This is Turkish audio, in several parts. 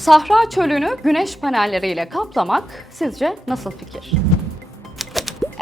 Sahra çölünü güneş panelleriyle kaplamak sizce nasıl fikir?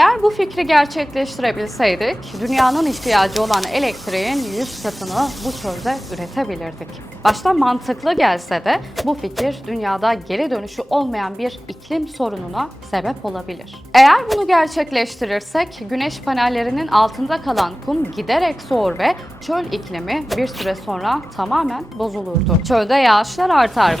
Eğer bu fikri gerçekleştirebilseydik, dünyanın ihtiyacı olan elektriğin 100 katını bu çölde üretebilirdik. Başta mantıklı gelse de bu fikir dünyada geri dönüşü olmayan bir iklim sorununa sebep olabilir. Eğer bunu gerçekleştirirsek, güneş panellerinin altında kalan kum giderek soğur ve çöl iklimi bir süre sonra tamamen bozulurdu. Çölde yağışlar artar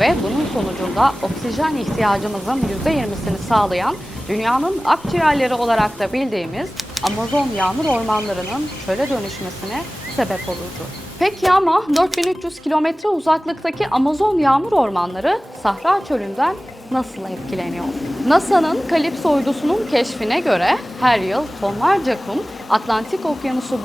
ve bunun sonucunda oksijen ihtiyacımızın %20'sini sağlayan dünyanın akciğerleri olarak da bildiğimiz Amazon yağmur ormanlarının çöle dönüşmesine sebep olurdu. Peki ama 4300 kilometre uzaklıktaki Amazon yağmur ormanları Sahra Çölü'nden nasıl etkileniyor? NASA'nın Kalipso uydusunun keşfine göre her yıl tonlarca kum Atlantik Okyanusu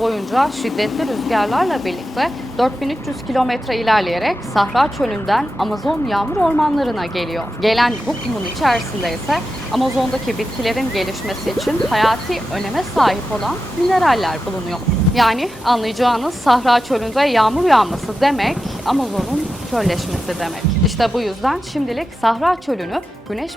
boyunca şiddetli rüzgarlarla birlikte 4300 kilometre ilerleyerek Sahra Çölü'nden Amazon yağmur ormanlarına geliyor. Gelen bu kumun içerisinde ise Amazon'daki bitkilerin gelişmesi için hayati öneme sahip olan mineraller bulunuyor. Yani anlayacağınız Sahra Çölü'nde yağmur yağması demek Amazon'un çölleşmesi demek. İşte bu yüzden şimdilik Sahra Çölü'nü güneş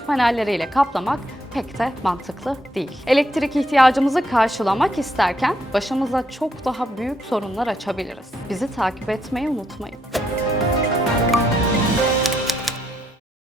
panelleriyle kaplamak pek de mantıklı değil. Elektrik ihtiyacımızı karşılamak isterken başımıza çok daha büyük sorunlar açabiliriz. Bizi takip etmeyi unutmayın.